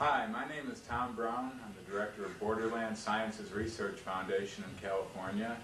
Hi, my name is Tom Brown. I'm the director of Borderland Sciences Research Foundation in California.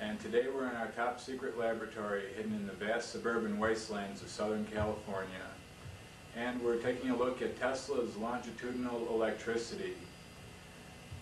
And today we're in our top secret laboratory hidden in the vast suburban wastelands of Southern California. And we're taking a look at Tesla's longitudinal electricity.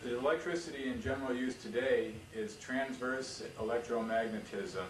The electricity in general use today is transverse electromagnetism.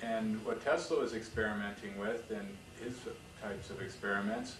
And what Tesla was experimenting with in his types of experiments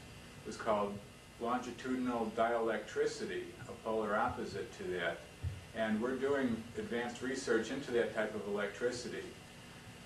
was called longitudinal dielectricity, a polar opposite to that. And we're doing advanced research into that type of electricity.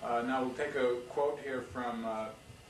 Uh, now we'll take a quote here from uh,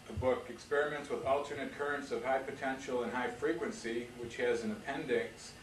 the book Experiments with Alternate Currents of High Potential and High Frequency, which has an appendix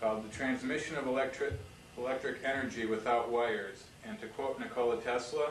called The Transmission of Electric, Electric Energy Without Wires. And to quote Nikola Tesla,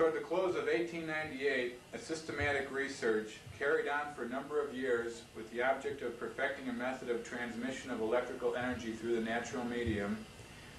Toward the close of 1898, a systematic research carried on for a number of years with the object of perfecting a method of transmission of electrical energy through the natural medium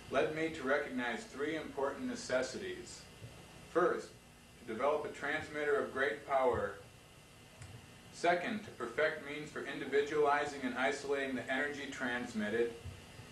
led me to recognize three important necessities. First, to develop a transmitter of great power. Second, to perfect means for individualizing and isolating the energy transmitted.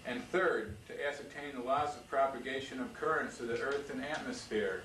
And third, to ascertain the laws of propagation of currents through the earth and atmosphere.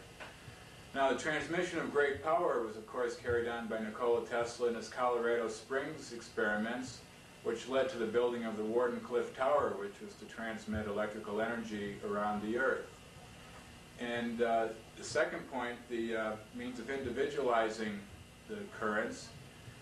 Now, the transmission of great power was, of course, carried on by Nikola Tesla in his Colorado Springs experiments, which led to the building of the Wardenclyffe Tower, which was to transmit electrical energy around the Earth. And uh, the second point, the uh, means of individualizing the currents,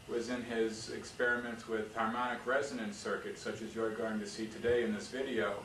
was in his experiments with harmonic resonance circuits, such as you're going to see today in this video.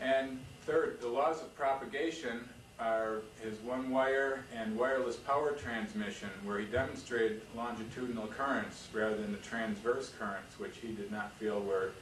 And third, the laws of propagation are his one-wire and wireless power transmission, where he demonstrated longitudinal currents rather than the transverse currents, which he did not feel were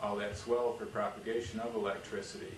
all that swell for propagation of electricity.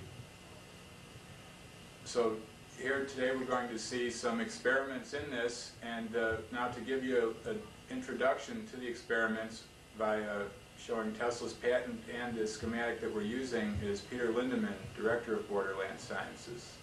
So here today we're going to see some experiments in this, and uh, now to give you an introduction to the experiments by uh, showing Tesla's patent and the schematic that we're using is Peter Lindemann, Director of Borderland Sciences.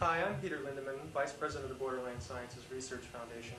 Hi, I'm Peter Lindemann, Vice President of the Borderland Sciences Research Foundation.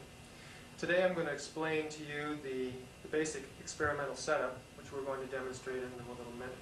Today I'm going to explain to you the, the, basic experimental setup, which we're going to demonstrate in a little minute.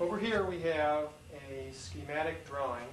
Over here we have a schematic drawing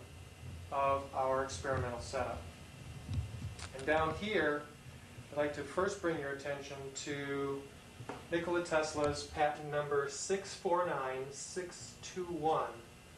of our experimental setup. And down here, I'd like to first bring your attention to Nikola Tesla's patent number 649621,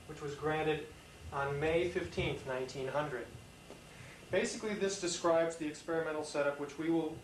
which was granted on May 15, 1900. Basically, this describes the experimental setup which we will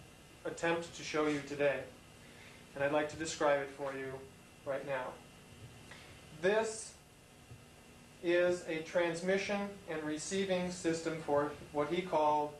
attempt to show you today. And I'd like to describe it for you right now. This is a transmission and receiving system for what he called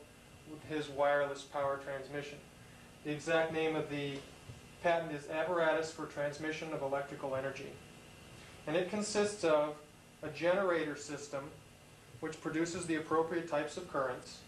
his wireless power transmission. The exact name of the patent is Apparatus for Transmission of Electrical Energy. And it consists of a generator system which produces the appropriate types of currents,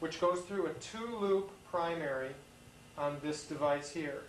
which goes through a two-loop primary on this device here.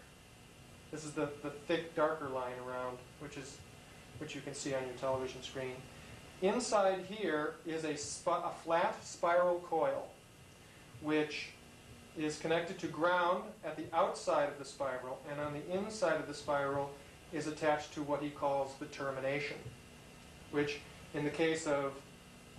This is the, the thick, darker line around, which is which you can see on your television screen. Inside here is a, a flat spiral coil, which is connected to ground at the outside of the spiral, and on the inside of the spiral is attached to what he calls the termination which in the case of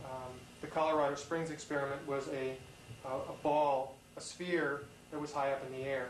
um, the Colorado Springs experiment was a, a, a ball, a sphere that was high up in the air.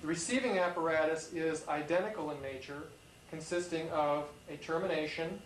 The receiving apparatus is identical in nature, consisting of a termination,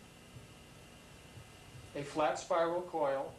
a flat spiral coil,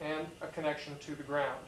and a connection to the ground.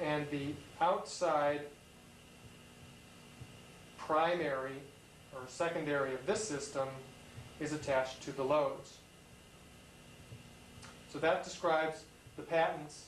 And the outside primary or secondary of this system is attached to the loads. So that describes the patents,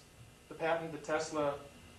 the patent that Tesla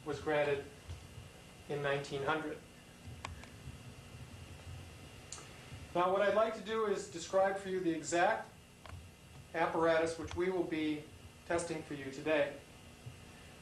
was granted in 1900. Now what I'd like to do is describe for you the exact apparatus which we will be testing for you today.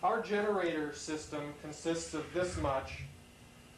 Our generator system consists of this much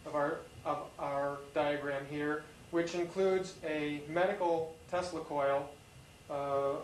of our, of our diagram here which includes a medical Tesla coil, uh,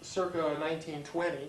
circa 1920,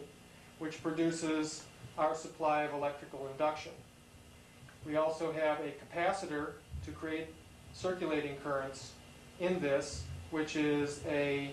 which produces our supply of electrical induction. We also have a capacitor to create circulating currents in this, which is a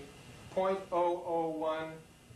0.001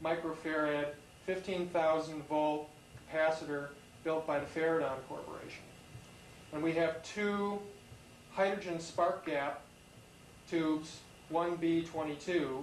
microfarad, 15,000 volt capacitor built by the Faradon Corporation. And we have two hydrogen spark gap tubes, 1B22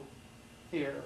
here.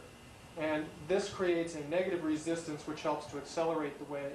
And this creates a negative resistance which helps to accelerate the wave.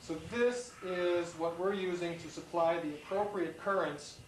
So this is what we're using to supply the appropriate currents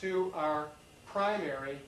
to our primary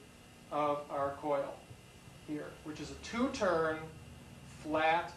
of our coil here, which is a two-turn flat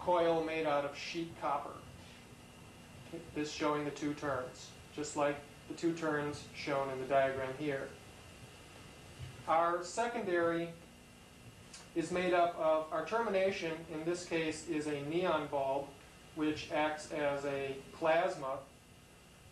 coil made out of sheet copper. This showing the two turns, just like the two turns shown in the diagram here. Our secondary is made up of, our termination in this case is a neon bulb, which acts as a plasma,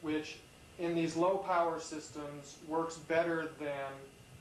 which in these low power systems works better than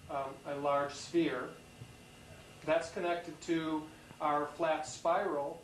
um, a large sphere. That's connected to our flat spiral.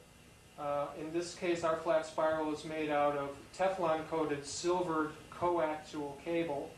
Uh, in this case, our flat spiral is made out of Teflon coated silvered coaxial cable,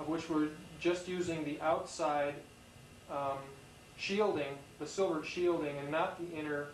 of which we're just using the outside um, shielding, the silvered shielding, and not the inner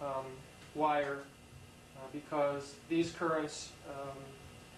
um, wire, uh, because these currents um,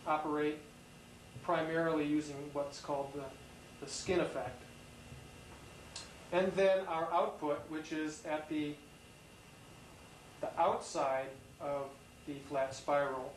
operate primarily using what's called the, the skin effect. And then our output, which is at the, the outside of the flat spiral,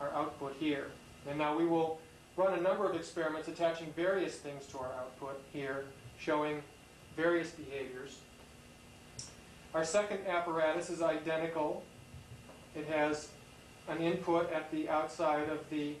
our output here. And now we will run a number of experiments attaching various things to our output here, showing various behaviors. Our second apparatus is identical. It has an input at the outside of the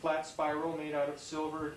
flat spiral made out of silvered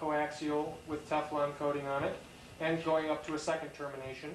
coaxial with Teflon coating on it, and going up to a second termination,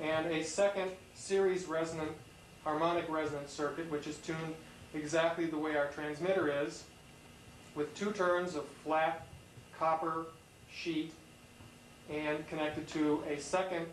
and a second series resonant harmonic resonance circuit, which is tuned exactly the way our transmitter is, with two turns of flat copper sheet and connected to a second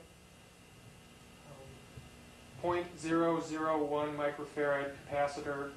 um, 0.001 microfarad capacitor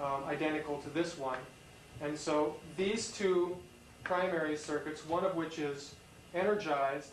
um, identical to this one. And so these two primary circuits, one of which is energized,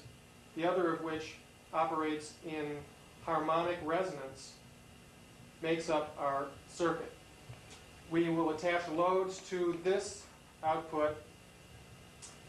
the other of which operates in harmonic resonance, makes up our circuit. We will attach loads to this output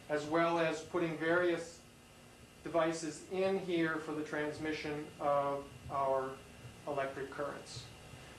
as well as putting various devices in here for the transmission of our electric currents.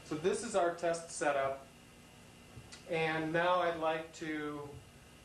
So this is our test setup. And now I'd like to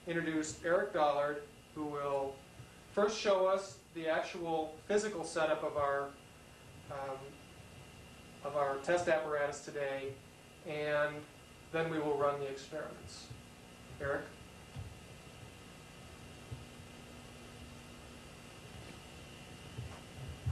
introduce Eric Dollard, who will first show us the actual physical setup of our um, of our test apparatus today, and then we will run the experiments. Eric?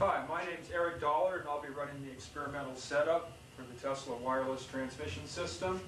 Hi, my name is Eric Dollard, and I'll be running the experimental setup for the Tesla wireless transmission system.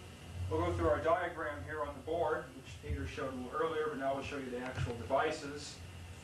We'll go through our diagram here on the board, which Peter showed a little earlier, but now we'll show you the actual devices.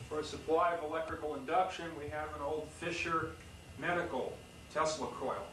For a supply of electrical induction, we have an old Fisher Medical Tesla coil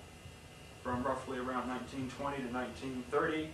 from roughly around 1920 to 1930,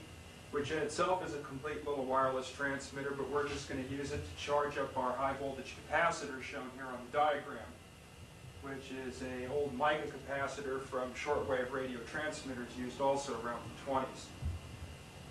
which in itself is a complete little wireless transmitter, but we're just going to use it to charge up our high voltage capacitor shown here on the diagram which is a old mica capacitor from shortwave radio transmitters used also around the 20s.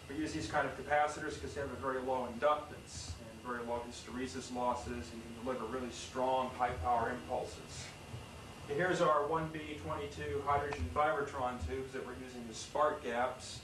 We use these kind of capacitors because they have a very low inductance and very low hysteresis losses and can deliver really strong high power impulses. And here's our 1B22 hydrogen thyratron tubes that we're using as spark gaps.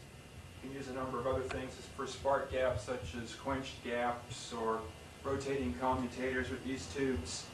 You can use a number of other things for spark gaps such as quenched gaps or rotating commutators with these tubes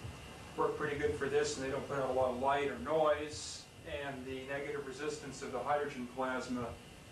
work pretty good for this and they don't put out a lot of light or noise and the negative resistance of the hydrogen plasma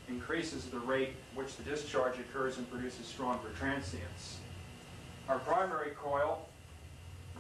increases the rate which the discharge occurs and produces stronger transients. Our primary coil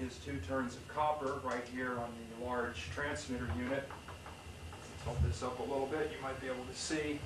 is two turns of copper right here on the large transmitter unit. Let's hold this up a little bit. You might be able to see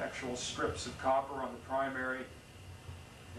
actual strips of copper on the primary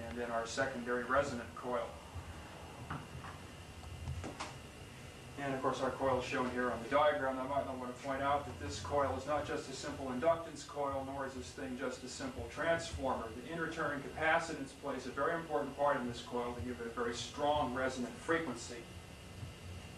and then our secondary resonant coil. And of course, our coil is shown here on the diagram. I might not want to point out that this coil is not just a simple inductance coil, nor is this thing just a simple transformer. The inner turning capacitance plays a very important part in this coil to give it a very strong resonant frequency.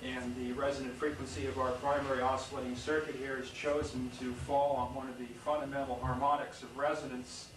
And the resonant frequency of our primary oscillating circuit here is chosen to fall on one of the fundamental harmonics of resonance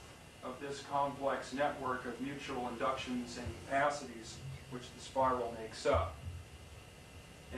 of this complex network of mutual inductions and capacities which the spiral makes up.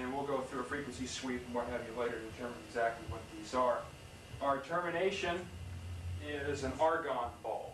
And we'll go through a frequency sweep and what have you later to determine exactly what these are. Our termination is an argon bulb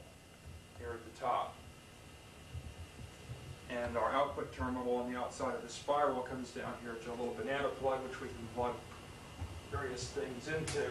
here at the top. And our output terminal on the outside of the spiral comes down here to a little banana plug which we can plug various things into.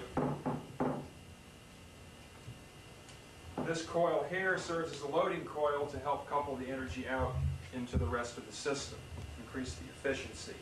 This coil here serves as a loading coil to help couple the energy out into the rest of the system, increase the efficiency.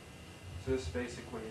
This basically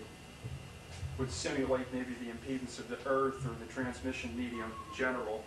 would simulate maybe the impedance of the earth or the transmission medium in general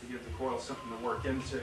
to give the coil something to work into.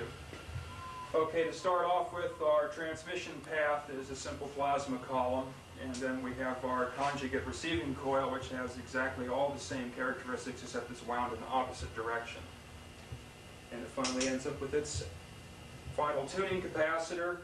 Okay, to start off with, our transmission path is a simple plasma column, and then we have our conjugate receiving coil, which has exactly all the same characteristics except it's wound in the opposite direction. And it finally ends up with its final tuning capacitor,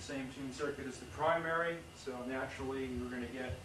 the same tune circuit as the primary, so naturally you're going to get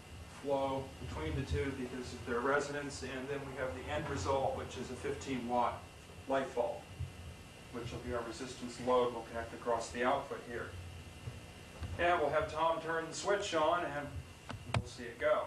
flow between the two because of their resonance, and then we have the end result, which is a 15 watt light bulb, which will be our resistance load. We'll connect across the output here. And we'll have Tom turn the switch on, and we'll see it go.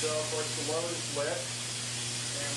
So, of course, the load is lit,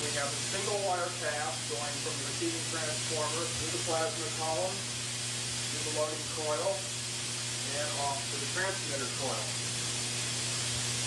we have a single wire path going from the receiving transformer through the plasma column, to the loading coil, and off to the transmitter coil.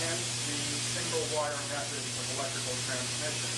Hence the single wire method of electrical transmission.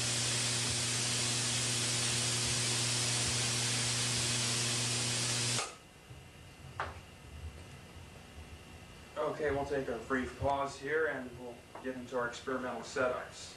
Okay, we'll take a brief pause here and we'll get into our experimental setups.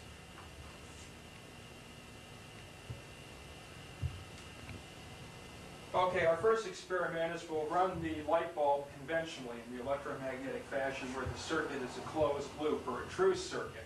Okay, our first experiment is we'll run the light bulb conventionally in the electromagnetic fashion where the circuit is a closed loop or a true circuit.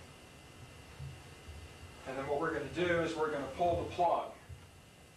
And then what we're going to do is we're going to pull the plug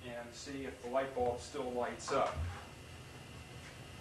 and see if the light bulb still lights up.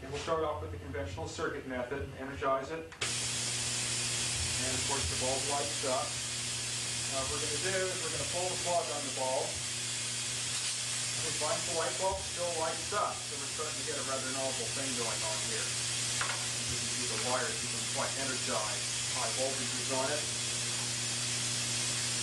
And we'll start off with the conventional circuit method, energize it, and of course the bulb lights up. Now what we're going to do is we're going to pull the plug on the bulb. The light bulb still lights up, so we're starting to get a rather novel thing going on here. You can see the wires become quite energized. High voltage is on it.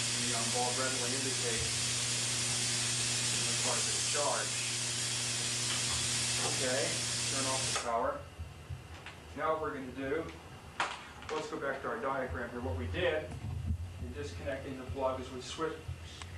The neon bulb readily indicates a bit of the charge. Okay, turn off the power. Now what we're going to do, let's go back to our diagram here. What we did in disconnecting the plug is we switched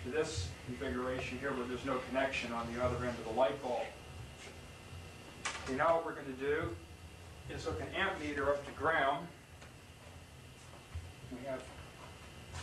to this configuration here where there's no connection on the other end of the light bulb. Okay, now what we're going to do is hook an amp meter up to ground. We have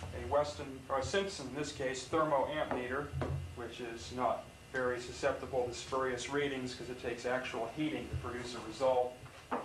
a Weston, or Simpson in this case, thermo amp meter, which is not very susceptible to spurious readings because it takes actual heating to produce a result. And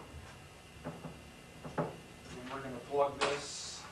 we're going to plug this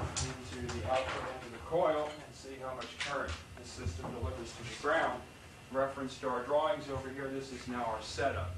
into the output end of the coil and see how much current the system delivers to the ground. Reference to our drawings over here, this is now our setup.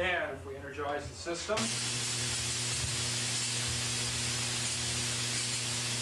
And if we energize the system,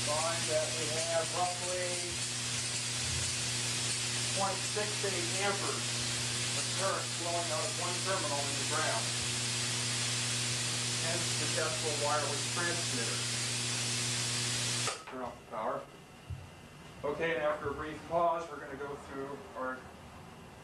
find that we have roughly 0.68 amperes of current flowing out of one terminal in the ground. Hence the Tesla wireless transmitter. Turn off the power. Okay, and after a brief pause, we're going to go through our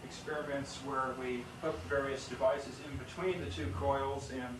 experiments where we hook various devices in between the two coils and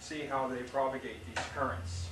see how they propagate these currents.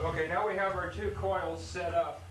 Okay, now we have our two coils set up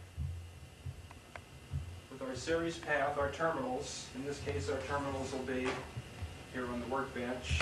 with our series path, our terminals. In this case, our terminals will be here on the workbench.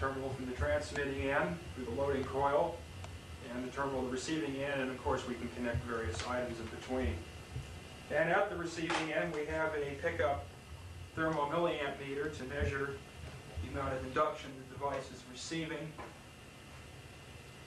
Terminal from the transmitting end through the loading coil, and the terminal the receiving end, and of course we can connect various items in between. And at the receiving end, we have a pickup thermomilliamp meter to measure the amount of induction the device is receiving.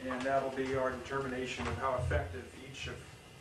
And that'll be our determination of how effective each of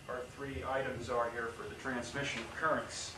our three items are here for the transmission of currents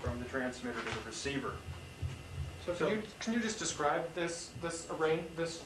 from the transmitter to the receiver. So So- can you, can you just describe this, this arrange, this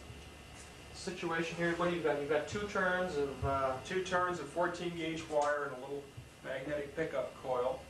situation here? What do you got? You've got two turns of, uh, Two turns of 14 gauge wire and a little magnetic pickup coil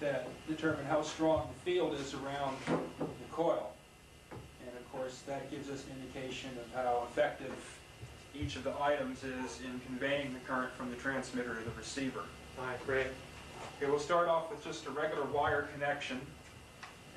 that determine how strong the field is around the coil. And of course, that gives us an indication of how effective each of the items is in conveying the current from the transmitter to the receiver. all right, great. Okay, we'll start off with just a regular wire connection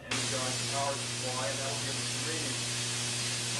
and go into power supply, and that'll give us the reading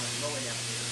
on milliamp meter,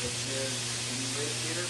which is, read it, Peter?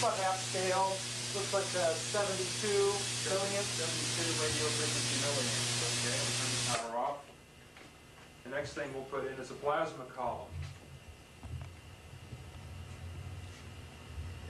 About half scale, looks like uh, 72 million. 72 radio frequency milliamps, okay, we'll turn the power off. The next thing we'll put in is a plasma column.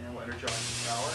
And we'll energize the power.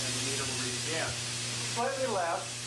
And the meter will read again. Slightly less,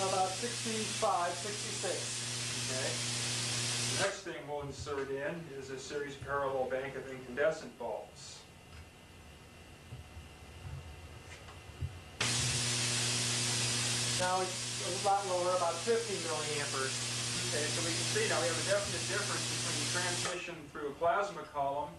about 65, 66. Okay. The next thing we'll insert in is a series parallel bank of incandescent bulbs. Now it's a lot lower, about 50 milliamperes. Okay, so we can see now we have a definite difference between transmission through a plasma column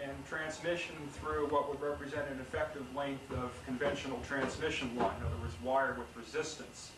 and transmission through what would represent an effective length of conventional transmission line, in other words, wire with resistance.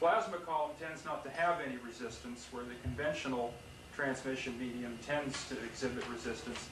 Plasma column tends not to have any resistance, where the conventional transmission medium tends to exhibit resistance.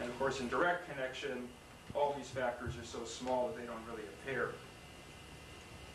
And of course, in direct connection, all these factors are so small that they don't really appear.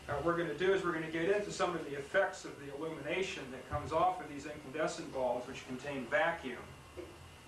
Now, what we're going to do is we're going to get into some of the effects of the illumination that comes off of these incandescent bulbs, which contain vacuum,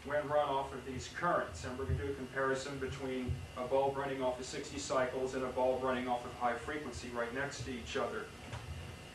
when run off of these currents. And we're going to do a comparison between a bulb running off of 60 cycles and a bulb running off of high frequency right next to each other.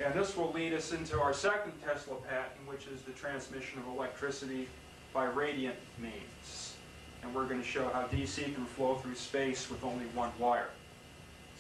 And this will lead us into our second Tesla patent, which is the transmission of electricity by radiant means. And we're going to show how DC can flow through space with only one wire.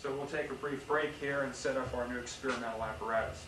So we'll take a brief break here and set up our new experimental apparatus.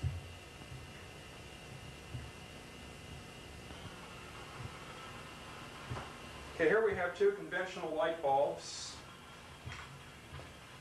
Okay, here we have two conventional light bulbs.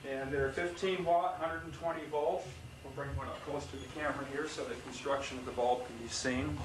And they're 15 watt, 120 volt. We'll bring one up close to the camera here so the construction of the bulb can be seen.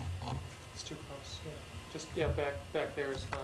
It's too close, yeah. Just, yeah, back, back there is fine.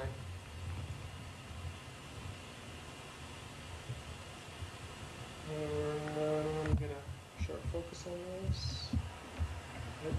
Uh, let me get a sharp focus on this.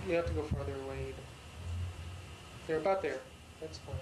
You have to go farther away. They're about there, that's fine.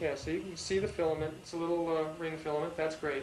Yeah, so you can see the filament, it's a little uh, ring filament, that's great.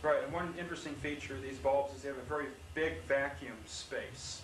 Right, and one interesting feature of these bulbs is they have a very big vacuum space,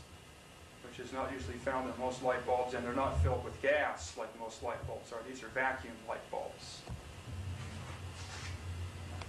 which is not usually found in most light bulbs, and they're not filled with gas like most light bulbs are. These are vacuum light bulbs.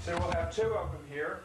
So we'll have two of them here.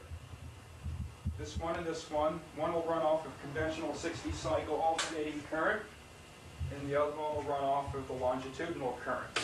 This one and this one. One will run off of conventional 60 cycle alternating current, and the other one will run off of the longitudinal current.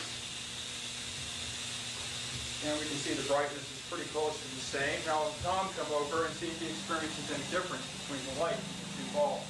And we can see the brightness pretty close to the same. Now, Tom, come over and see if he experiences any difference between the light of the two bulbs.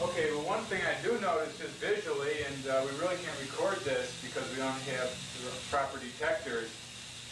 Okay, well, one thing I do notice just visually, and uh, we really can't record this because we don't have the proper detectors,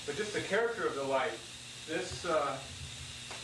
but just the character of the light. This, uh,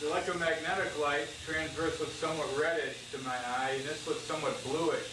electromagnetic light transverse looks somewhat reddish to my eye, and this looks somewhat bluish.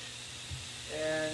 And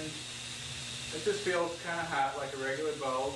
it just feels kind of hot, like a regular bulb.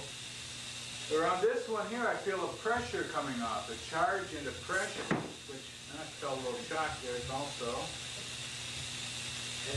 But on this one here, I feel a pressure coming off, a charge and a pressure, which I felt a little shock there also.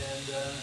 And, uh,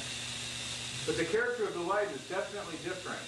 but the character of the light is definitely different.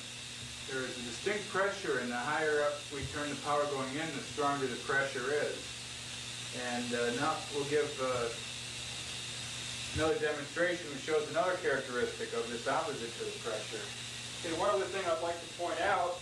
There is a distinct pressure, and the higher up we turn the power going in, the stronger the pressure is. And uh, now we'll give uh, another demonstration which shows another characteristic of this opposite to the pressure. Okay, one other thing I'd like to point out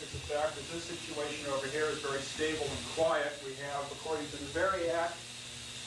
is the fact that this situation over here is very stable and quiet. We have, according to the Variac,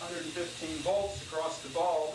115 volts across the bulb.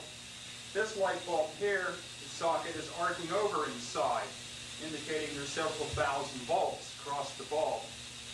This light bulb here, the socket is arcing over inside. indicating there's several thousand volts across the bulb.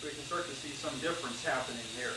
So we can start to see some difference happening here.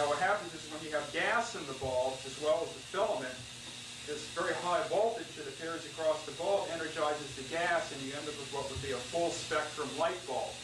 Now what happens is when you have gas in the bulb, as well as the filament, this very high voltage that appears across the bulb energizes the gas, and you end up with what would be a full spectrum light bulb,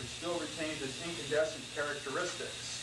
which still retains its incandescent characteristics.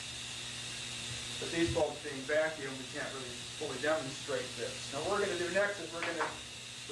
But these bulbs being vacuum, we can't really fully demonstrate this. Now what we're going to do next is we're going to,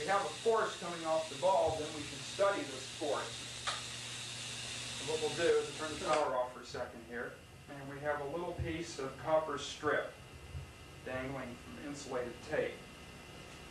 we have a force coming off the bulb, then we can study this force. And what we'll do is turn the power off for a second here, and we have a little piece of copper strip dangling from insulated tape.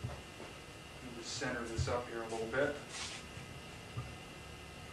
Let me just center this up here a little bit.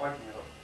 I can.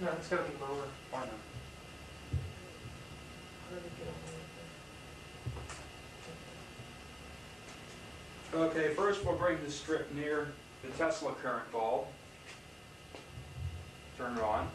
No, it's gotta be lower. Why not? Okay, first we'll bring the strip near the Tesla current bulb. Turn it on.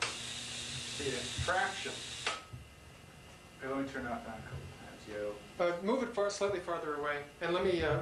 See the traction. It only turned off on a couple times, yo. Uh, move it far, slightly farther away, and let me uh,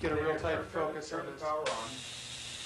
get a real tight focus Turn on the this. power on.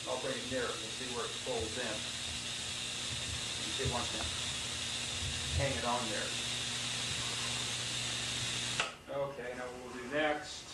I'll bring it nearer, you'll see where it pulls in. You see once you hang it on there. Okay, now what we'll do next.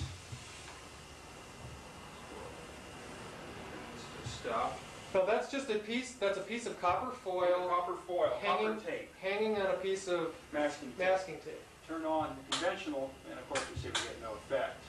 Stop. So that's just a piece, that's a piece of copper foil Copper foil, hanging, copper tape, hanging on a piece of masking tape. masking tape. Turn on the conventional, and of course you see we get no effect.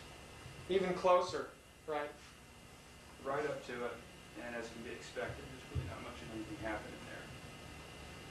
Even closer, right? Right up to it, and as can be expected, there's really not much of anything happening.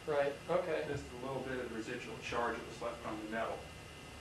Right, okay. Just a little bit of residual charge that was left on the metal.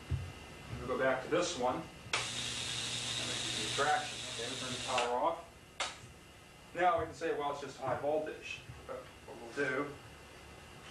And We'll go back to this one. And we can see traction. Okay, we'll turn the power off. Now we can say, well, it's just high voltage. But what we'll do,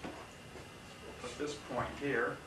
we'll put this point here,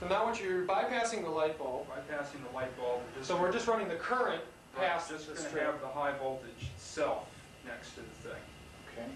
So now what you're bypassing the light bulb, bypassing the light bulb. so we're just running the current past Just the gonna strip. have the high voltage itself next to the thing. Okay.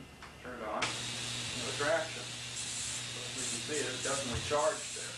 Turn it on. No traction. We can see, it's definitely charged there.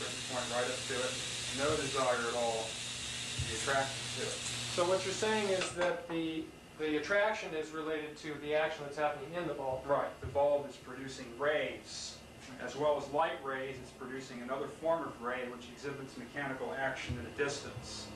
Bring the point right up to it. No desire at all to be attracted to it. So what you're saying is that the, the attraction is related to the action that's happening in the bulb. Right, the bulb is producing rays. As well as light rays, it's producing another form of ray which exhibits mechanical action at a distance.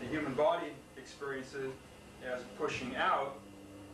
The human body experiences it as pushing out,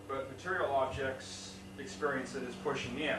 but material objects experience that is pushing in.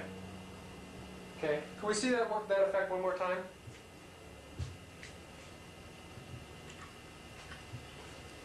Okay, can we see that, one- that effect one more time?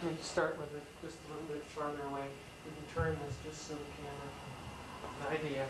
Let me start with it just a little bit farther away. We can turn this just so the camera, an idea.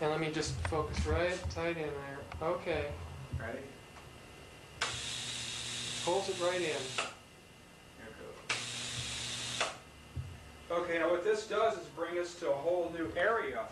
And let me just focus right tight in there. Okay, Ready? pulls it right in. Here it goes. Okay, now what this does is bring us to a whole new area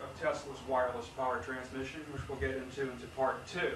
of Tesla's wireless power transmission, which we'll get into into part two.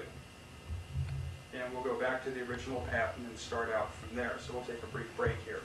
And we'll go back to the original patent and start out from there. So we'll take a brief break here.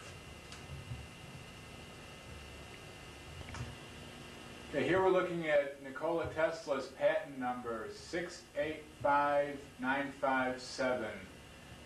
Okay, here we're looking at Nikola Tesla's patent number 685957,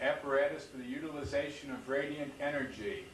apparatus for the utilization of radiant energy.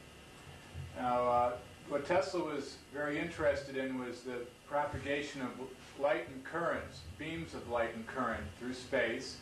Now, uh, what Tesla was very interested in was the propagation of light and currents, beams of light and current through space,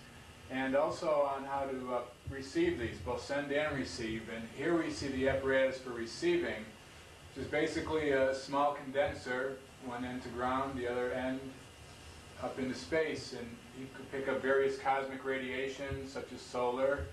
and also on how to uh, receive these, both send and receive. And here we see the apparatus for receiving, which is basically a small condenser, one end to ground, the other end up into space. And you could pick up various cosmic radiation, such as solar.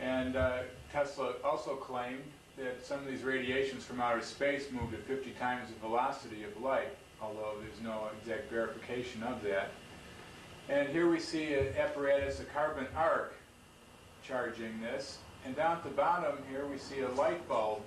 And uh, Tesla also claimed that some of these radiations from outer space moved at 50 times the velocity of light, although there's no exact verification of that. And here we see an apparatus, a carbon arc, charging this. And down at the bottom here we see a light bulb,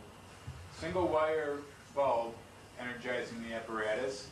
single wire bulb energizing the apparatus.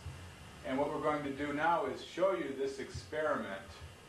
And what we're going to do now is show you this experiment,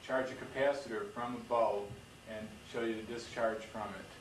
charge a capacitor from a bulb and show you the discharge from it.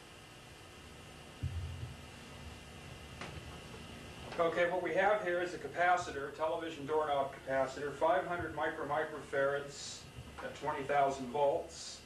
Okay, what we have here is a capacitor, a television doorknob capacitor, 500 micro microfarads at 20,000 volts.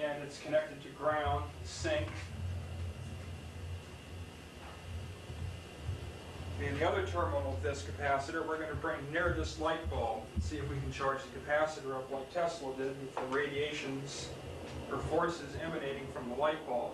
And it's connected to ground, sink. And the other terminal of this capacitor, we're going to bring near this light bulb and see if we can charge the capacitor up like Tesla did with the radiations or forces emanating from the light bulb.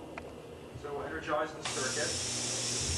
So we'll energize the circuit.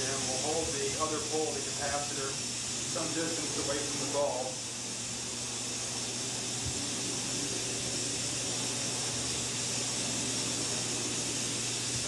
And we'll hold the other pole of the capacitor some distance away from the bulb.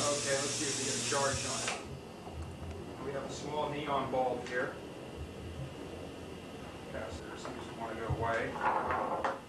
Okay, let's see if we get a charge on it. We have a small neon bulb here. Capacitor seems to want to go away.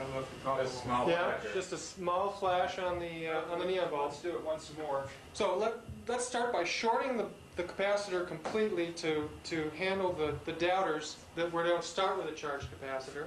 Don't know if you caught A small Yeah, flash. just a small flash on the, uh, on the neon bulb. Let's do it once more. So let, let's start by shorting the, the capacitor completely to, to handle the, the doubters that we don't start with a charged capacitor.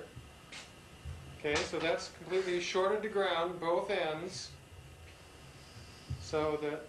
Okay, so that's completely shorted to ground, both ends, so that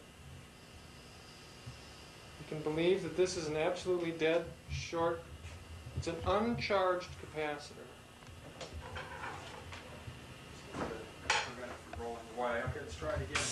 you can believe that this is an absolutely dead short, it's an uncharged capacitor. It from rolling away. Okay, let's try it again.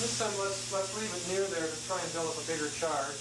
This time, let's, let's leave it near there to try and build up a bigger charge.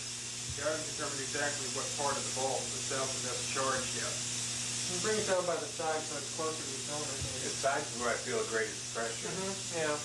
I haven't determined exactly what part of the bulb the cell that's charged yet. And bring it down by the side so it's closer to the cylinder. The sides is where I feel the greatest pressure. Mhm, Yeah.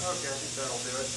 Okay, I think that'll do it.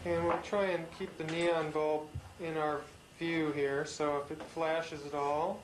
Okay, and we'll try and keep the neon bulb in our view here, so if it flashes at all.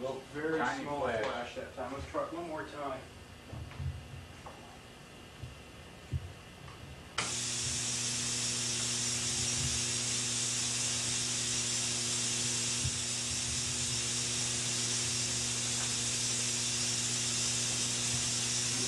Little Very tiny small flash. flash that time. Let's try it one more time.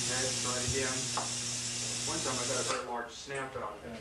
Okay, try it again. One time I got a very large snap out of it.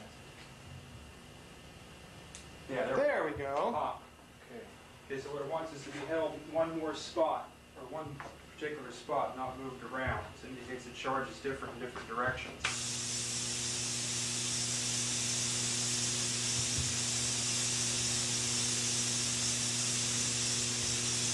Yeah, there. There we go. Pop. Okay. Okay, so what it wants is to be held one more spot, or one particular spot, not moved around. This indicates the charge is different in different directions.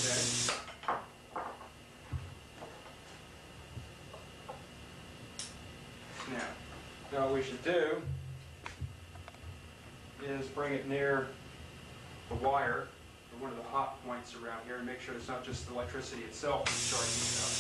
Okay. Now, now what we should do is bring it near the wire, or one of the hot points around here, and make sure it's not just the electricity itself that's charging it up.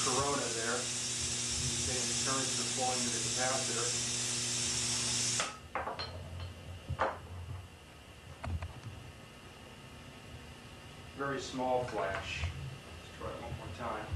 Corona there, getting the currents are flowing to the capacitor. Very small flash. Let's try it one more time.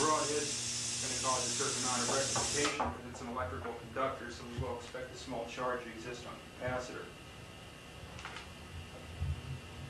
Corona is going to cause a certain amount of rectification because it's an electrical conductor, so we will expect a small charge to exist on the capacitor.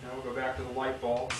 Now we'll go back to the light bulb.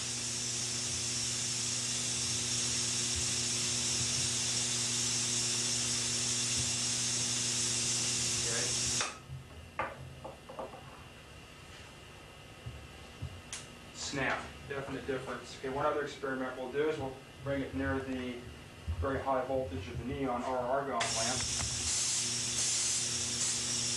Snap, definite difference. Okay, one other experiment we'll do is we'll bring it near the very high voltage of the neon or argon lamp.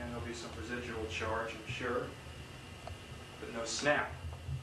And there'll be some residual charge, I'm sure, but no snap.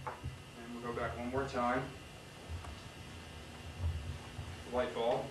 And we'll go back one more time. The light bulb.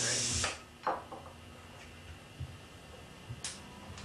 Okay.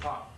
Pop.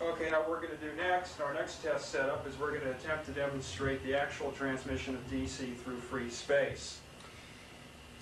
Okay, now what we're going to do next, our next test setup is we're going to attempt to demonstrate the actual transmission of DC through free space.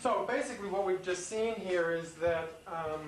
So basically what we've just seen here is that um,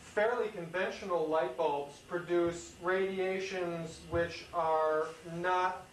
fairly conventional light bulbs produce radiations which are not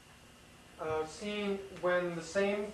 uh, seen when the same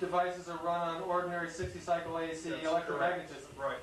devices are run on ordinary 60 cycle AC That's electromagnetism. Right.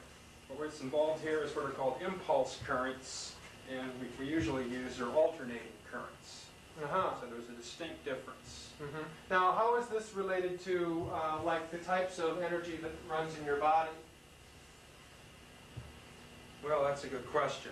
But what's involved here is what are called impulse currents, and we, we usually use are alternating currents. Uh-huh. So there's a distinct difference. Mhm. Now, how is this related to, uh, like, the types of energy that runs in your body? Well, that's a good question.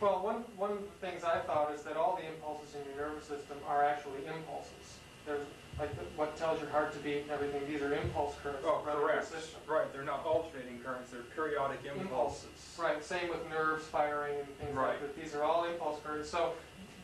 Well, one, one of the things I thought is that all the impulses in your nervous system are actually impulses. There's, like, the- what tells your heart to beat and everything, these are impulse currents Oh, that run in the correct. system. Right, they're not alternating currents, they're periodic impulses. Right, same with nerves firing and things Right. like that. These are all impulse currents. So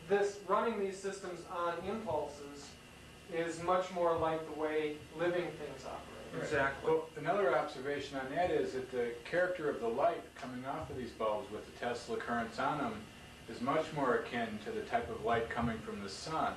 this, running these systems on impulses is much more like the way living things operate. Exactly. Well, another observation on that is that the character of the light coming off of these bulbs with the Tesla currents on them is much more akin to the type of light coming from the sun,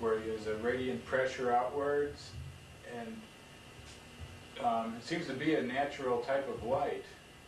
where there's a radiant pressure outwards, and um, it seems to be a natural type of light,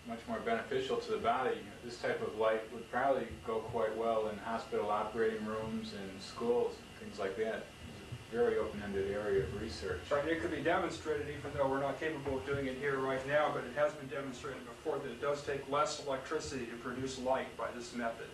much more beneficial to the body. This type of light would probably go quite well in hospital operating rooms and schools, things like that. It's a very open-ended area of research. Right, it could be demonstrated, even though we're not capable of doing it here right now, but it has been demonstrated before that it does take less electricity to produce light by this method,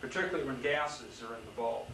particularly when gases are in the bulb.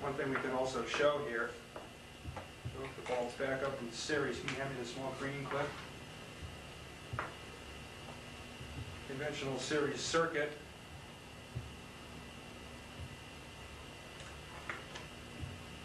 One thing we can also show here, so if the bulb's back up in series, can you hand me the small green clip? Conventional series circuit.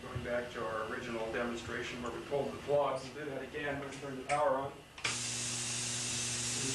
Going back to our original demonstration where we pulled the plugs, we'll do that again, we'll turn the power on.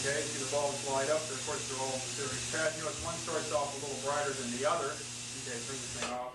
Okay, see the bulbs light up, of course they're all in the series path. You notice one starts off a little brighter than the other. Okay, turn the thing off,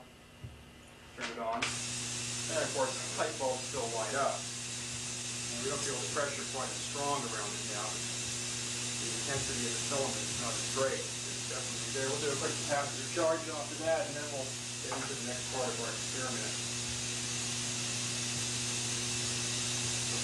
on. And of course, the light bulbs still light up. And we don't feel the pressure quite as strong around it now. The intensity of the filament is not as great. It's definitely there. We'll do a quick capacitor charge off of that, and then we'll get into the next part of our experiment.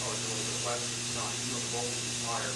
Oh, it's a little bit less sun, even though the voltage is higher.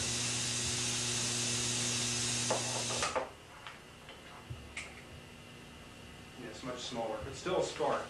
Yeah, it's much smaller, but still a spark.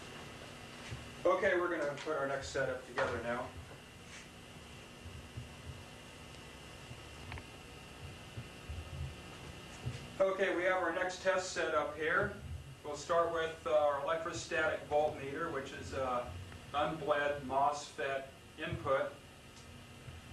Okay, we're gonna put our next setup together now. Okay, we have our next test set up here. We'll start with uh, our electrostatic voltmeter, which is a unbled MOSFET input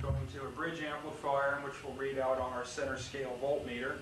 going to a bridge amplifier, which will read out on our center scale voltmeter.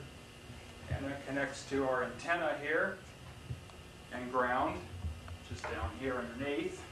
And that connects to our antenna here and ground, is down here underneath.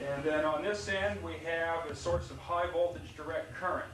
And then on this end, we have a source of high voltage direct current,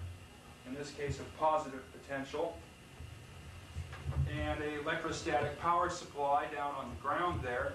in this case of positive potential, and a electrostatic power supply down on the ground there,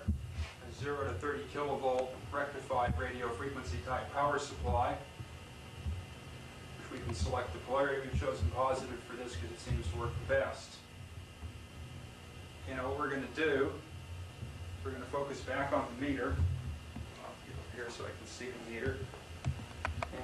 a 0 to 30 kilovolt rectified radio frequency type power supply, which we can select the polarity. We've chosen positive for this because it seems to work the best. And what we're going to do, we're going to focus back on the meter. I'll get over here so I can see the meter.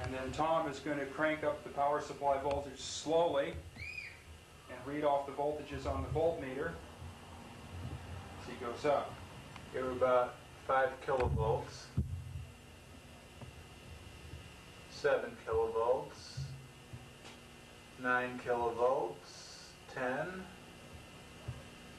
And then Tom is going to crank up the power supply voltage slowly and read off the voltages on the voltmeter as he goes up. You're about 5 kilovolts, 7 kilovolts, 9 kilovolts, 10,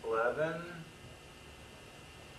11,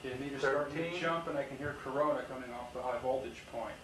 Okay, meters to 13. jump, and I can hear corona coming off the high voltage point.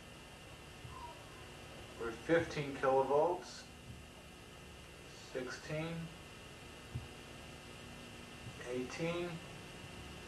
We're at 15 kilovolts, 16, 18,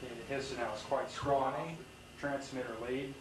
Okay, the hiss now is quite scrawny. Transmitter lead.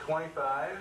25,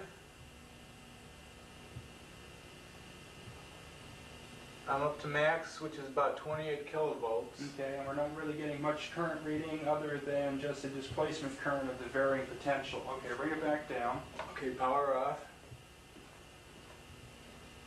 I'm up to max, which is about twenty-eight kilovolts. Okay, and we're not really getting much current reading other than just a displacement current of the varying potential. Okay, bring it back down. Okay, power off.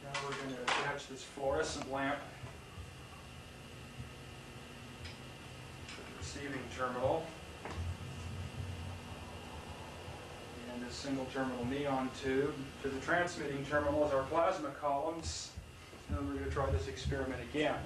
Now we're going to attach this fluorescent lamp to the receiving terminal. And this single terminal neon tube to the transmitting terminal is our plasma columns. And then we're going to try this experiment again.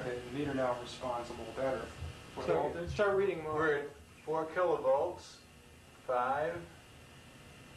Okay, the meter now responds a little better. What So, voltage? start reading more. We're at four kilovolts, five,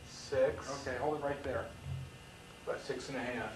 six, Okay, hold it right there. About six and a half.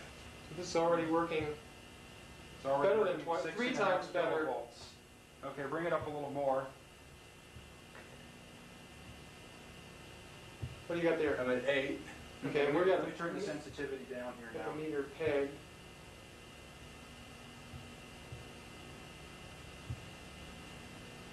So this is already working. It's already Better than working twi- six three and a half times better. kilovolts. Okay, bring it up a little more. What do you got there? I'm at eight. Okay, and we Let got me turn the sensitivity down here got now. meter peg.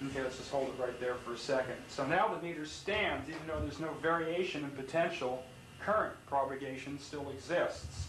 Okay, let's just hold it right there for a second. So now the meter stands, even though there's no variation in potential, current propagation still exists.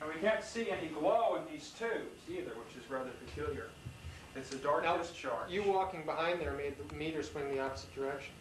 And we can't see any glow in these tubes either, which is rather peculiar. It's a dark Now, discharge. You walking behind there made the meter swing the opposite direction.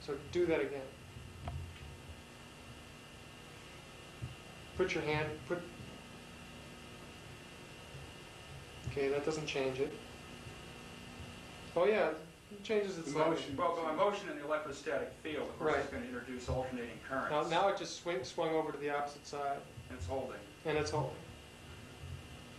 So do that again. Put your hand, put. Okay, that doesn't change it. Oh yeah, it changes its. Motion. Well, by motion in the electrostatic field, of course, it's Right. going to introduce alternating currents. Now, now it just swing, swung over to the opposite side, It's holding. and it's holding.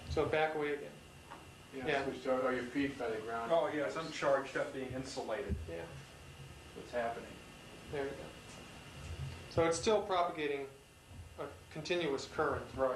So back away again. Yeah. Yeah, switched over, oh, your feet by the ground. Oh, yes, I'm charged up being insulated. Yeah, What's happening? there you go. So it's still propagating a continuous current. Right.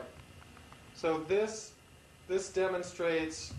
So this, this demonstrates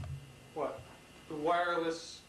what? The wireless,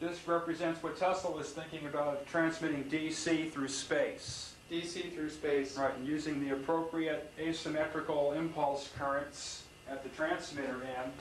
This represents what Tesla was thinking about transmitting DC through space. DC through space. Right, and using the appropriate asymmetrical impulse currents at the transmitter end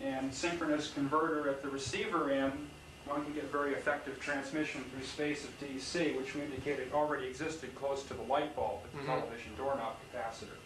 and synchronous converter at the receiver end, one can get very effective transmission through space of DC, which we indicated already existed close to the light bulb at the Mhm. television doorknob capacitor.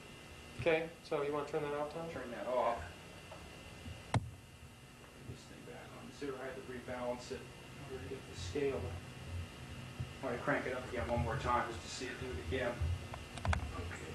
Okay, so you want to turn that off, Tom? Turn that off. Put This thing back on zero, I had to rebalance it in order to get the scale. I want to crank it up again one more time just to see it do it again. Okay.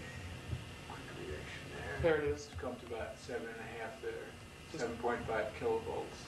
Quick reaction there. There it is. It's come to about seven and a half there, seven point five kilovolts.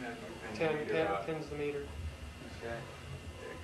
Ten, and Ten, meter ten out. pins the meter. Okay.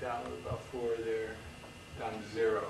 They're Down to about four there, down to zero.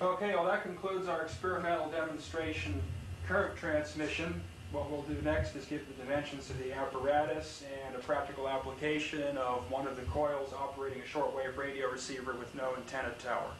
Okay, well, that concludes our experimental demonstration current transmission. What we'll do next is give the dimensions of the apparatus and a practical application of one of the coils operating a shortwave radio receiver with no antenna tower.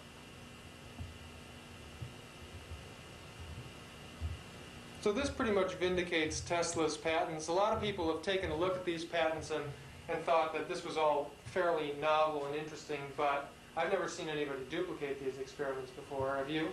So this pretty much vindicates Tesla's patents. A lot of people have taken a look at these patents and, and thought that this was all fairly novel and interesting, but I've never seen anybody duplicate these experiments before. Have you?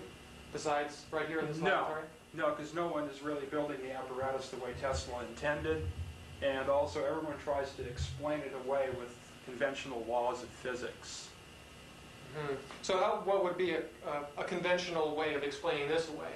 Besides right here in this No. laboratory? No, because no one is really building the apparatus the way Tesla intended, and also everyone tries to explain it away with conventional laws of physics. Hmm. So how, what would be a, a, a conventional way of explaining this away?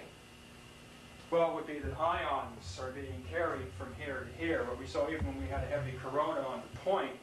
Well, would be that ions are being carried from here to here, but we saw even when we had a heavy corona on the point,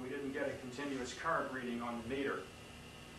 we didn't get a continuous current reading on the meter.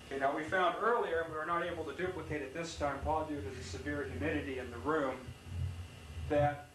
Okay, now we found earlier, and we were not able to duplicate it this time, probably due to the severe humidity in the room, that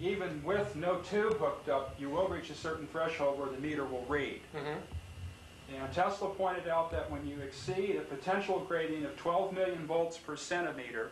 even with no tube hooked up, you will reach a certain threshold where the meter will read. Mm-hmm. And Tesla pointed out that when you exceed a potential gradient of 12 million volts per centimeter,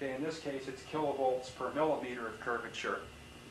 okay, in this case it's kilovolts per millimeter of curvature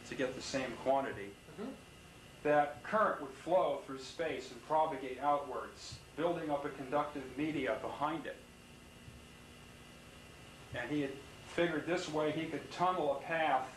to get the same quantity, Mm-hmm. that current would flow through space and propagate outwards, building up a conductive media behind it. And he had figured this way he could tunnel a path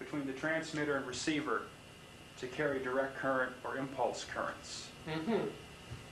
between the transmitter and receiver to carry direct current or impulse currents. Mm-hmm.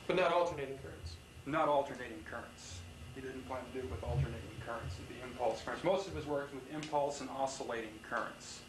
But not alternating currents. Not alternating currents. He didn't plan to do it with alternating currents, it'd be impulse currents. Most of his work is with impulse and oscillating currents.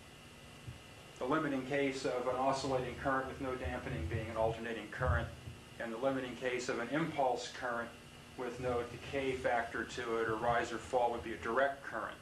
The limiting case of an oscillating current with no dampening being an alternating current, and the limiting case of an impulse current with no decay factor to it or rise or fall would be a direct current.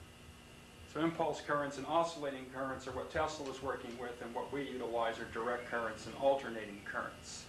So impulse currents and oscillating currents are what Tesla was working with, and what we utilize are direct currents and alternating currents.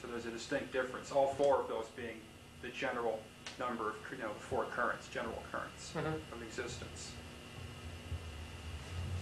So there's a distinct difference, all four of those being the general number of, you know, four currents, general currents Mm-hmm. of existence.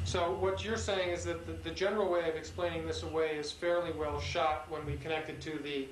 So what you're saying is that the, the general way of explaining this away is fairly well shot when we connect it to the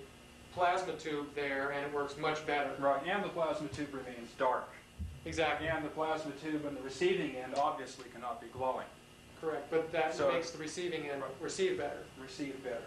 plasma tube there, and it works much better. Right, and the plasma tube remains dark. Exactly. And the plasma tube on the receiving end obviously cannot be glowing, Correct. But that So- makes the receiving end receive better. receive better.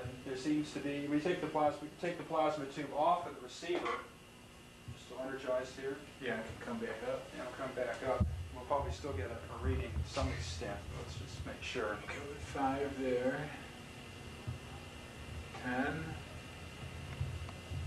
And there seems to be, we take the plasma, take the plasma tube off of the receiver, energized here? Yeah, I can come back up. Yeah, I'll come back up. We'll probably still get a, a reading to some extent. Let's just make sure. Code five there. Ten.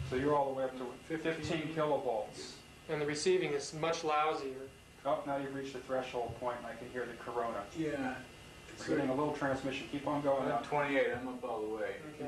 So you're all the way up to 15 Fifteen. kilovolts. And the receiving is much lousier. Oh, now you've reached the threshold point and I can hear the corona. Yeah. It's We're getting a little transmission. Keep on going I'm up. 28, I'm up all the way. Okay.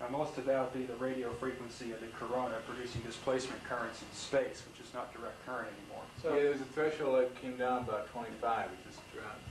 Now, most of that will be the radio frequency of the corona producing displacement currents in space, which is not direct current anymore. So yeah, there's a threshold that came down about 25, it just dropped.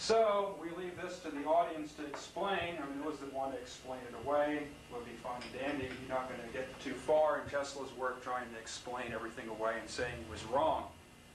So we leave this to the audience to explain. I mean, those that want to explain it away will be fine and dandy. You're not going to get too far in Tesla's work trying to explain everything away and saying he was wrong.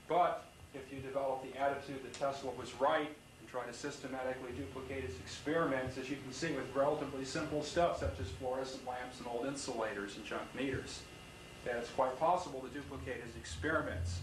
But if you develop the attitude that Tesla was right and try to systematically duplicate his experiments, as you can see with relatively simple stuff such as fluorescent lamps and old insulators and junk meters, that it's quite possible to duplicate his experiments.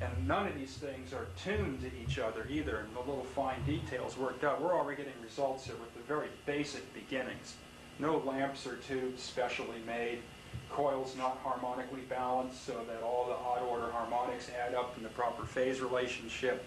And none of these things are tuned to each other either, and the little fine details worked out. We're already getting results here with the very basic beginnings. No lamps or tubes specially made, coils not harmonically balanced so that all the odd order harmonics add up in the proper phase relationship.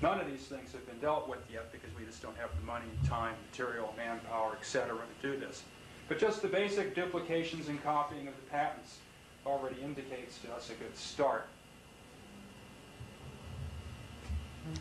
None of these things have been dealt with yet because we just don't have the money, time, material, manpower, etc. to do this. But just the basic duplications and copying of the patents already indicates to us a good start.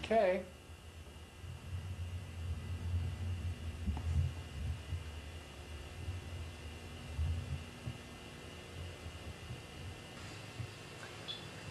Okay.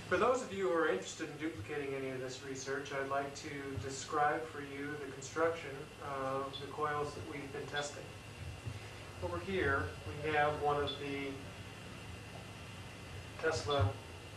For those of you who are interested in duplicating any of this research, I'd like to describe for you the construction of the coils that we've been testing. Over here, we have one of the Tesla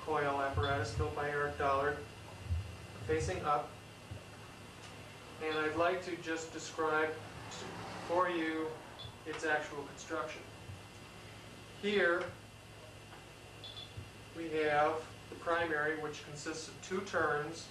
coil apparatus built by Eric Dollard facing up. And I'd like to just describe for you its actual construction. Here, we have the primary, which consists of two turns,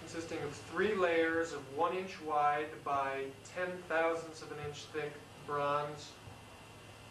consisting of three layers of one inch wide by ten thousandths of an inch thick bronze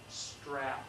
strap.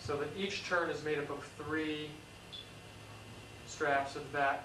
So that each turn is made up of three straps of that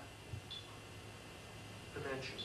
dimension.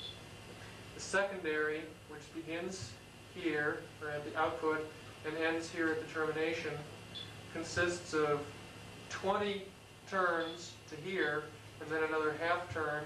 The secondary, which begins here, or at the output, and ends here at the termination, consists of 20 turns to here, and then another half turn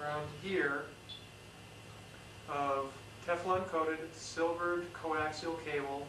around here of Teflon coated silvered coaxial cable,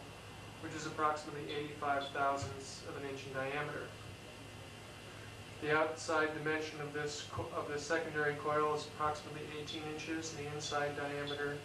which is approximately 85 thousandths of an inch in diameter. The outside dimension of this, of this secondary coil is approximately 18 inches, and the inside diameter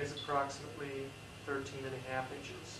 is approximately 13 and a half inches.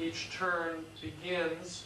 Each turn begins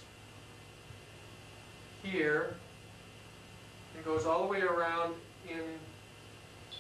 here and goes all the way around in,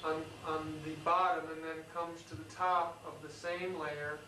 on, on the bottom and then comes to the top of the same layer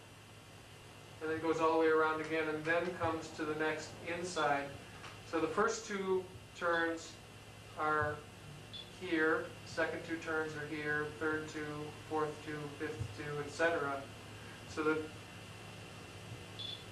and then goes all the way around again and then comes to the next inside. So the first two turns are here, second two turns are here, third two, fourth two, fifth two, etc. So that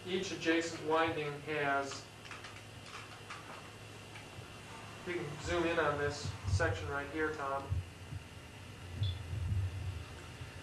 each adjacent winding has, we can zoom in on this section right here, Tom.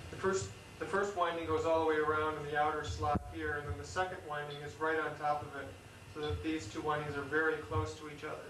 The first, the first winding goes all the way around in the outer slot here, and then the second winding is right on top of it, so that these two windings are very close to each other.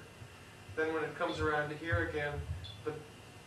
Then when it comes around to here again, the,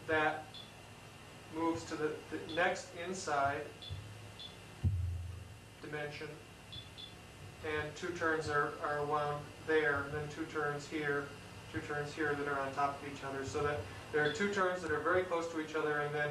that moves to the, the next inside dimension, and two turns are, are wound there, and then two turns here, two turns here that are on top of each other, so that there are two turns that are very close to each other, and then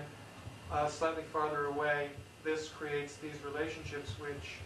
uh, slightly farther away, this creates these relationships which,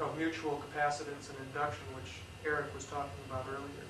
of mutual capacitance and induction, which Eric was talking about earlier.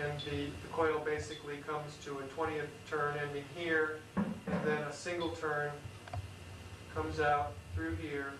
And the, the coil basically comes to a 20th turn ending here, and then a single turn comes out through here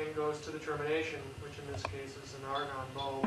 and goes to the termination, which in this case is an argon bulb.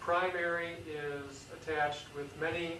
Primary is attached with many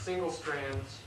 single strands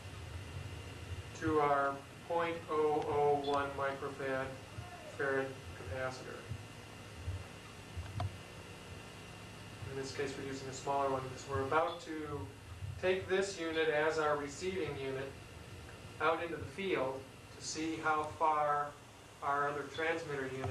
to our oh oh one microfarad farad capacitor. In this case, we're using a smaller one because we're about to take this unit as our receiving unit out into the field to see how far our other transmitter unit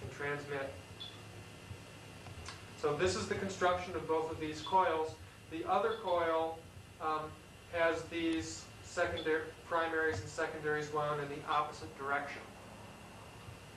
can transmit. So this is the construction of both of these coils. The other coil um, has these secondary, primaries and secondaries wound in the opposite direction.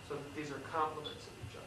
So that these are complements of each other.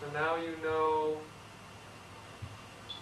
So now you know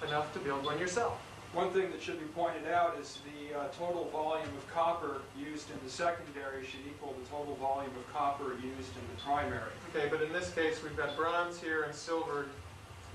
enough to build one yourself. One thing that should be pointed out is the uh, total volume of copper used in the secondary should equal the total volume of copper used in the primary. Okay, but in this case, we've got bronze here and silver.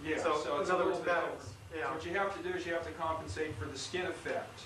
Yeah, So, so it's other words, metals. Yeah. What you have to do is you have to compensate for the skin effect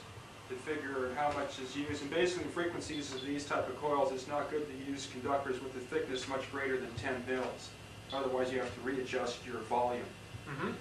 to figure how much is used. And basically, the frequencies of these type of coils, it's not good to use conductors with a thickness much greater than 10 mils. Otherwise, you have to readjust your volume. Mm-hmm.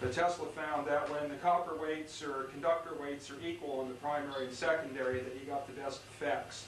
But Tesla found that when the copper weights or conductor weights are equal in the primary and secondary, that he got the best effects.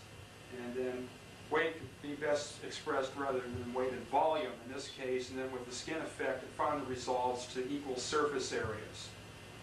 And then weight could be best expressed rather than weighted volume in this case, and then with the skin effect, it finally resolves to equal surface areas.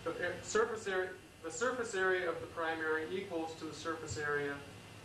The uh, surface area, the surface area of the primary equals to the surface area,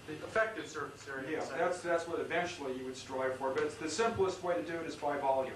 the effective surface area. Yeah, that's, that's what eventually you would strive for, but it's the simplest way to do it is by volume.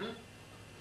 Mhm.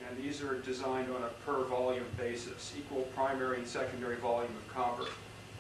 And these are designed on a per volume basis, equal primary and secondary volume of copper.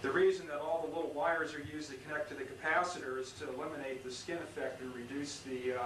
The reason that all the little wires are used to connect to the capacitor is to eliminate the skin effect and reduce the uh,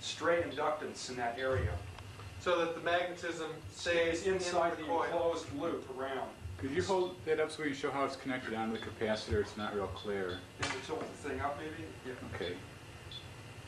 stray inductance in that area. So that the magnetism stays Stays inside the coil. enclosed loop around. Could you hold that up so we can show how it's connected onto the capacitor? It's not real clear. Can you tilt the thing up maybe? Yeah. Okay.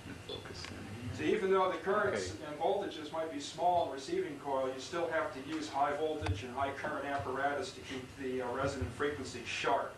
And focus in So even though the currents Okay. and voltages might be small in the receiving coil, you still have to use high voltage and high current apparatus to keep the uh, resonant frequency sharp.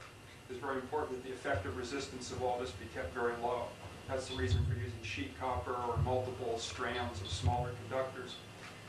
It's very important that the effective resistance of all this be kept very low. That's the reason for using sheet copper or multiple strands of smaller conductors.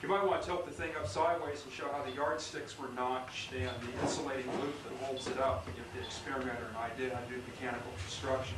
You might want to tilt the thing up sideways and show how the yardsticks were notched and the insulating loop that holds it up to give the experimenter an idea. I do mechanical construction.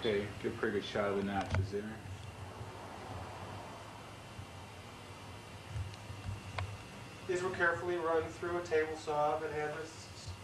Okay, get a pretty good shot of the notches there. These were carefully run through a table saw that had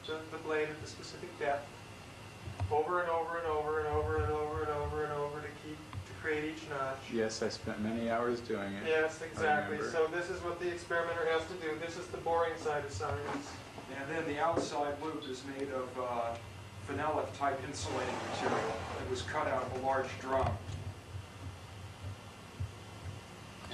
the, the blade at the specific depth, over and over and over and over and over and over and over to keep, to create each notch. Yes, I spent many hours doing it. Yes, exactly. So this is what the experimenter has to do. This is the boring side of science. And then the outside loop is made of uh, phenolic type insulating material that was cut out of a large drum.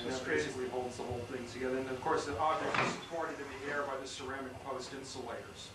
And that basically holds the whole thing together. And of course, the object is supported in the air by the ceramic post insulators,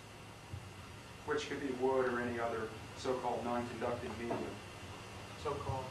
which could be wood or any other so-called non-conducting medium. So-called.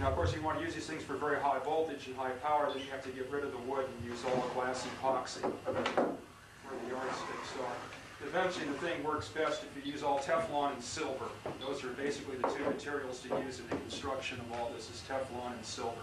Now, of course, if you want to use these things for very high voltage and high power, then you have to get rid of the wood and use all the glass epoxy where the yardsticks are. Eventually, the thing works best if you use all Teflon and silver. Those are basically the two materials to use in the construction of all this is Teflon and silver.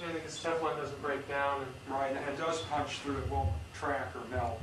Yeah, because Teflon doesn't break down and Right, and it does punch through, it won't crack or melt.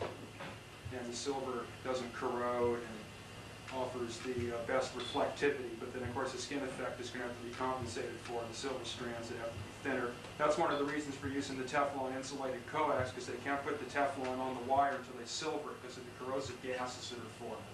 And the silver doesn't corrode and offers the uh, best reflectivity, but then of course the skin effect is going to have to be compensated for, and the silver strands that have to be thinner. That's one of the reasons for using the Teflon insulated coax, because they can't put the Teflon on the wire until they silver it because of the corrosive gases that are formed.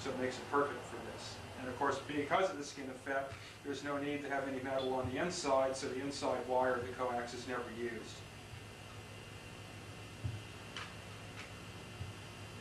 So it makes it perfect for this. And of course, because of the skin effect, there's no need to have any metal on the inside, so the inside wire of the coax is never used.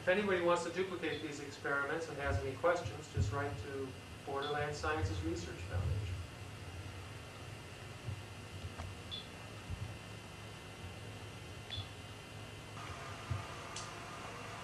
If anybody wants to duplicate these experiments and has any questions, just write to Borderland Sciences Research Foundation.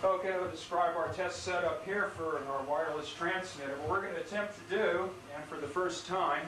Okay, we'll describe our test setup here for our wireless transmitter. What we're going to attempt to do, and for the first time,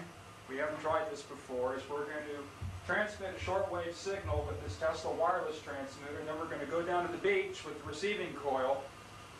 we haven't tried this before, is we're going to transmit a shortwave signal with this Tesla wireless transmitter, and then we're going to go down to the beach with the receiving coil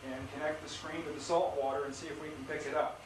and connect the screen to the salt water and see if we can pick it up.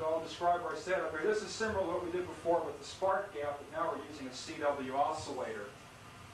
So I'll describe our setup here. This is similar to what we did before with the spark gap, but now we're using a CW oscillator.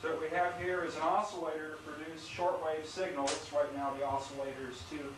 So what we have here is an oscillator to produce shortwave signals. Right now the oscillator is two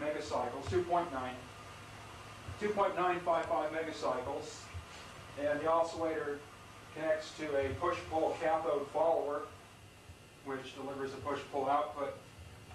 megacycles, 2.9, 2.955 megacycles. And the oscillator connects to a push-pull cathode follower, which delivers a push-pull output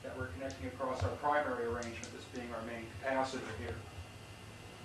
that we're connecting across our primary arrangement, this being our main capacitor here.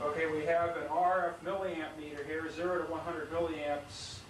Okay, we have an RF milliamp meter here, 0 to 100 milliamps,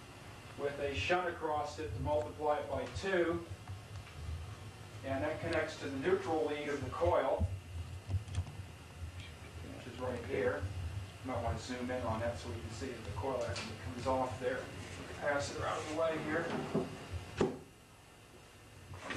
with a shunt across it to multiply it by 2. And that connects to the neutral lead of the coil, which is right here. You might want to zoom in on that so we can see that the coil actually comes off there. The capacitor out of the way here.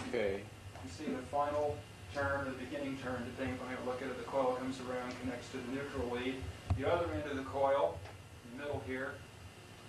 Okay. You see the final turn, the beginning turn, depending upon how you look at it, the coil comes around, connects to the neutral lead. The other end of the coil, in the middle here,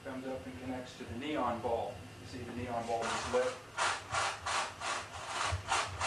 comes up and connects to the neon bulb. You see the neon bulb is lit.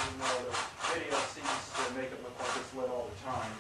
Even though the video seems to make it look like it's lit all the time.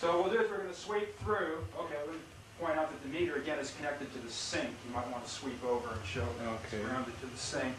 So what we'll do is we're going to sweep through. Okay, let me point out that the meter again is connected to the sink. You might want to sweep over and show Okay. it's grounded to the sink.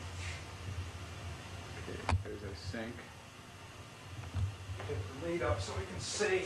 Okay, there's a sink. Get the lead up so we can see.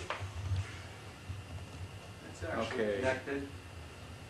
It's actually Okay. connected.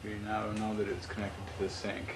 We now know that it's connected to the sink.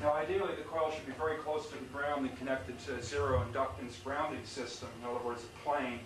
Now ideally, the coil should be very close to the ground and connected to a zero inductance grounding system, in other words, a plane.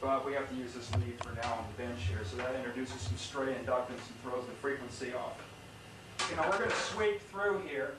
But we have to use this lead for now on the bench here, so that introduces some stray inductance and throws the frequency off. You know, we're going to sweep through here.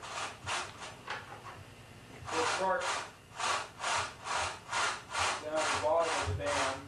We'll start down the bottom of the band.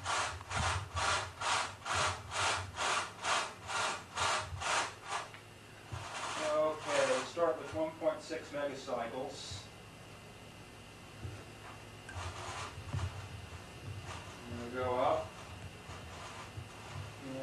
Okay, we'll start with 1.6 megacycles. And we'll go up.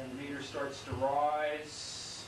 And the meter starts to rise.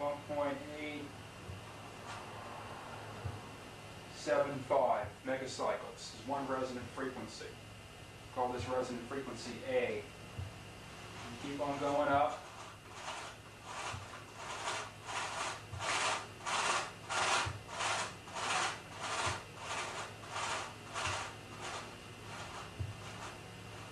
1.875 megacycles is one resonant frequency. Call this resonant frequency A. And keep on going up.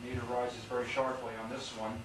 The meter rises very sharply on this one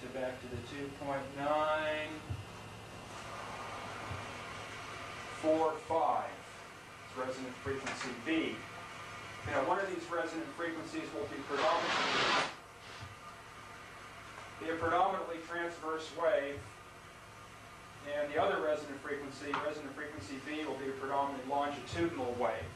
to back to the 2.945. It's resonant frequency B. Now, one of these resonant frequencies will be predominantly be a predominantly transverse wave, and the other resonant frequency, resonant frequency B, will be a predominantly longitudinal wave.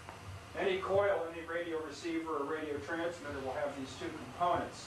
Any coil, any radio receiver or radio transmitter will have these two components.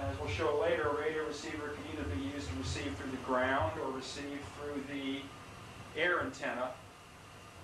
As we'll show later, a radio receiver can either be used to receive through the ground or receive through the air antenna,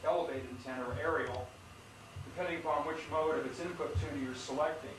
elevated antenna or aerial, depending upon which mode of its input tuner you're selecting.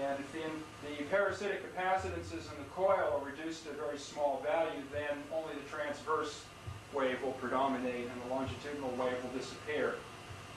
And if the, the parasitic capacitances in the coil are reduced to a very small value, then only the transverse wave will predominate and the longitudinal wave will disappear.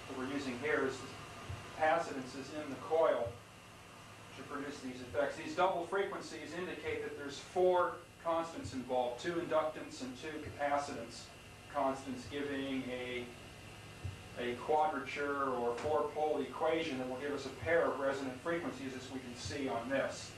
What we're using here is capacitances in the coil to produce these effects. These double frequencies indicate that there's four constants involved, two inductance and two capacitance constants giving a, a quadrature or four-pole equation that will give us a pair of resonant frequencies as we can see on this.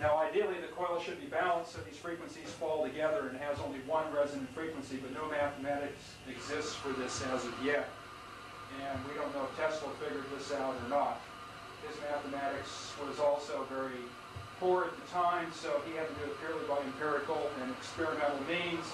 Now ideally the coil should be balanced so these frequencies fall together and has only one resonant frequency, but no mathematics exists for this as of yet. And we don't know if Tesla figured this out or not. His mathematics was also very poor at the time, so he had to do it purely by empirical and experimental means.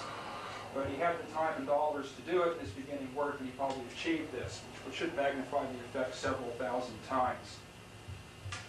But he had the time and dollars to do it. His beginning work, and he probably achieved this, which should magnify the effect several thousand times.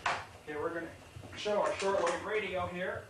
Okay, we're going to show our shortwave radio here.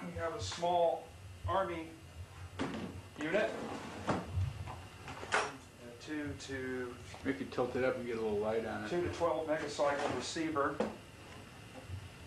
We have a small Army unit. 2 to If you tilt it up and get a little light on it. 2 to 12 megacycle receiver.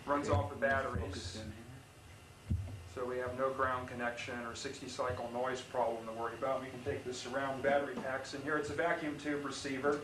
Runs off the Focus batteries. in here. So we have no ground connection or 60 cycle noise problem to worry about. We can take the surround battery packs in here. It's a vacuum tube receiver.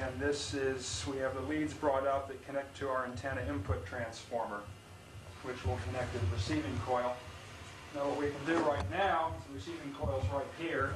And this is, we have the leads brought up that connect to our antenna input transformer, which will connect to the receiving coil. Now what we can do right now, the receiving coil's right here.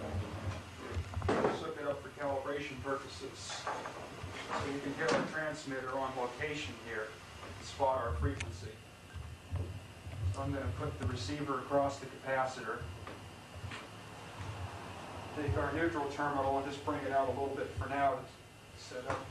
Up for calibration purposes. So you can hear our transmitter on location here, to spot our frequency. So I'm going to put the receiver across the capacitor. Take our neutral terminal and just bring it out a little bit for now to set up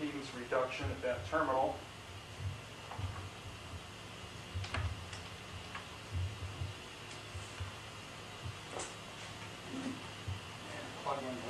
impedance reduction at that terminal.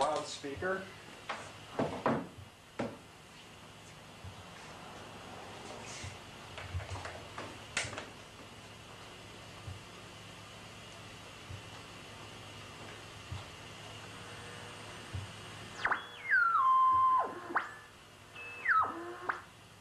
loudspeaker.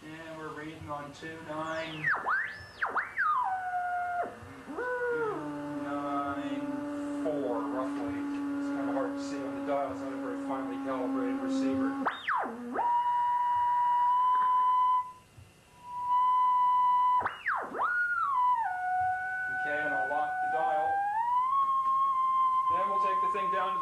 And we're reading on 2-9.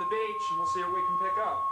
Beach and we'll see what we can pick up.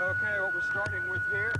Okay, what we're starting with here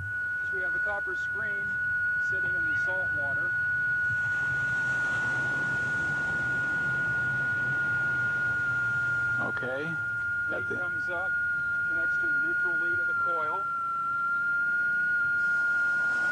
is we have a copper screen sitting in the salt water. Okay. The, comes up, connects to the neutral lead of the coil.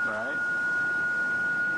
right.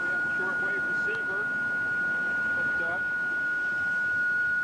We have a shortwave receiver hooked up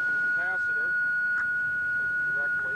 to the capacitor directly.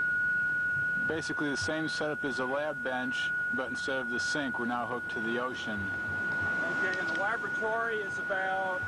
Basically the same setup as a lab bench, but instead of the sink, we're now hooked to the ocean. Okay, and the laboratory is about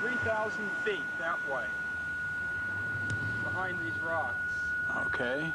3,000 feet that way, behind these rocks. Okay.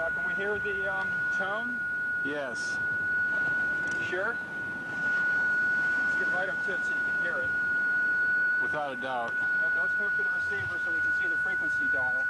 Now, can we hear the um, tone? Yes. Sure? Let's get right up to it so you can hear it. Without a doubt. Okay, let's move to the receiver so we can see the frequency dial.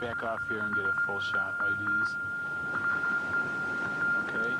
Back off here and get a full shot like these. Okay.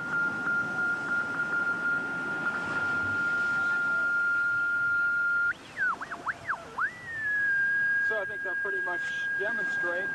So I think that pretty much demonstrates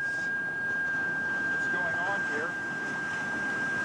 what's going on here.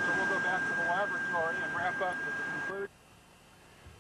So we'll go back to the laboratory and wrap up with the conclusion.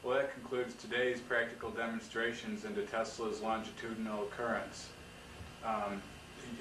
Well, that concludes today's practical demonstrations into Tesla's longitudinal currents. Um,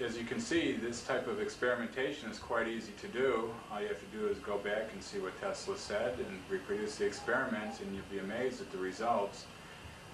as you can see, this type of experimentation is quite easy to do. All you have to do is go back and see what Tesla said and reproduce the experiments, and you'd be amazed at the results.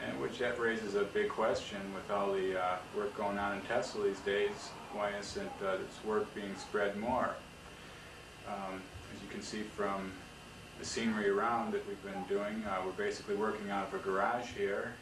And which that raises a big question with all the uh, work going on in Tesla these days. Why isn't uh, this work being spread more? Um, as you can see from the scenery around that we've been doing. Uh, we're basically working out of a garage here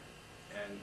and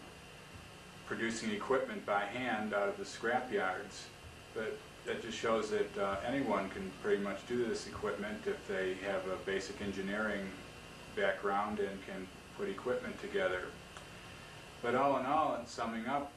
producing equipment by hand out of the scrap yards. But that just shows that uh, anyone can pretty much do this equipment if they have a basic engineering background and can put equipment together. But all in all, in summing up,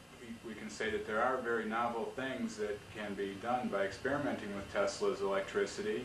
we, can say that there are very novel things that can be done by experimenting with Tesla's electricity.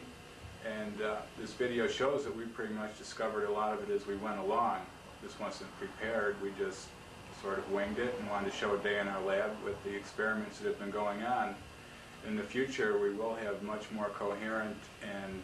And uh, this video shows that we pretty much discovered a lot of it as we went along. This wasn't prepared, we just sort of winged it and wanted to show a day in our lab with the experiments that have been going on. In the future, we will have much more coherent and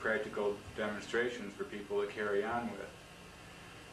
practical demonstrations for people to carry on with.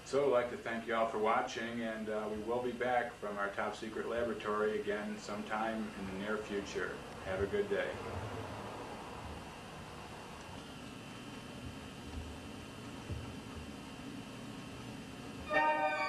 So I'd like to thank you all for watching, and uh, we will be back from our top secret laboratory again sometime in the near future. Have a good day.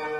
Thank you.